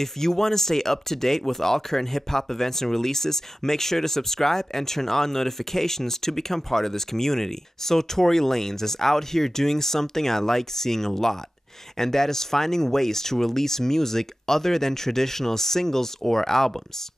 If you want to stay up to date with all current hip hop events and releases, make sure to subscribe and turn on notifications to become part of this community. So, Tory Lanez is out here doing something I like seeing a lot, and that is finding ways to release music other than traditional singles or albums.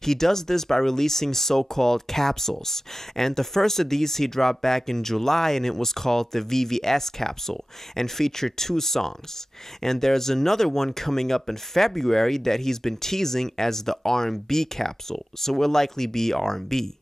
He does this by releasing so called capsules, and the first of these he dropped back in July and it was called the VVS capsule and featured two songs. And there's another one coming up in February that he's been teasing as the R&B capsule, so will likely be R&B.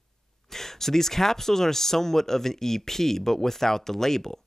So these capsules are somewhat of an EP but without the label.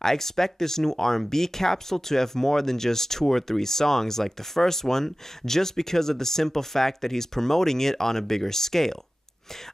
I expect this new R&B capsule to have more than just two or three songs like the first one, just because of the simple fact that he's promoting it on a bigger scale.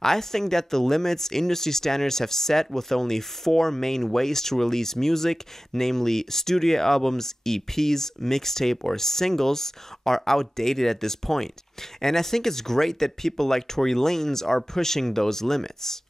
I think that the limits industry standards have set with only four main ways to release music, namely studio albums, EPs, mixtape, or singles, are outdated at this point. And I think it's great that people like Tory Lanez are pushing those limits.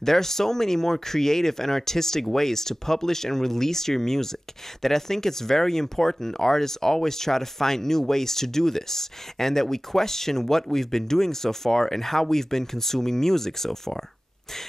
There are so many more creative and artistic ways to publish and release your music that I think it's very important artists always try to find new ways to do this, and that we question what we've been doing so far and how we've been consuming music so far.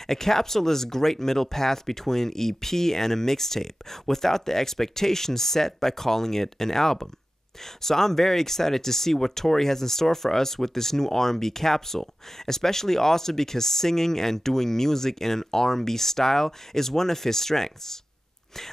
A capsule is a great middle path between an EP and a mixtape, without the expectations set by calling it an album. So I'm very excited to see what Tory has in store for us with this new R&B capsule, especially also because singing and doing music in an R&B style is one of his strengths.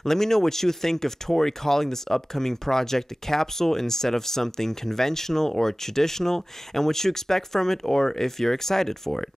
Let me know what you think of Tory calling this upcoming project a capsule instead of something conventional or traditional, and what you expect from it or if you're excited for it.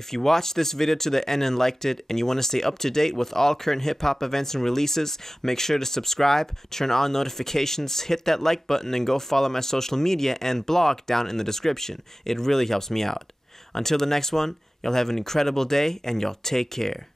If you watched this video to the end and liked it, and you want to stay up to date with all current hip hop events and releases, make sure to subscribe, turn on notifications, hit that like button, and go follow my social media and blog down in the description. It really helps me out. Until the next one, y'all have an incredible day and y'all take care.